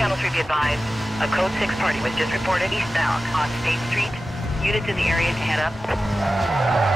Channel three, Be advised, a code 6 party was just reported eastbound on State Street. Units in the area to head up.